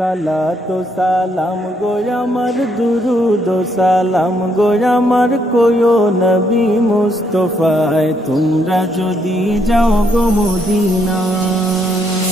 সালাতো সালাম গো আমার দুরুদ সালাম গো আমার কোয়ো নবী মুস্তফায়। তোমরা যদি যাও গো মদিনা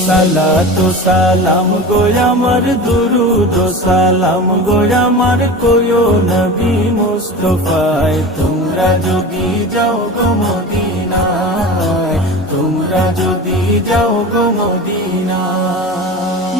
সালাতো সালাম গো আমার দুরুদ সালাম গো আমার কোয়ো নবী মুস্তফায়। তোমরা যদি যাও গো মদিনায়। তোমরা যদি যাও গো মদিনা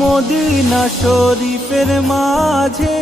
মদিনা শরীফের মাঝে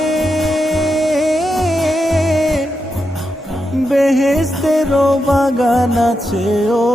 বেহেস্তেরও বাগান আছে ও,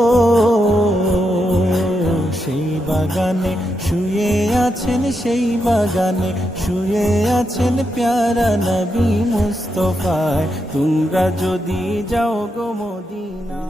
সেই বাগানে শুয়ে আছেন, সেই বাগানে শুয়ে আছেন প্যারা নবী মুস্তফায়। তোমরা যদি যাও গো মদিনা